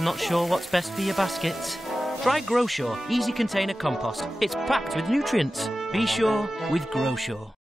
Not sure what's best for your baskets? Try Gro-Sure Easy Container Compost. It's packed with nutrients. Be sure with Gro-Sure.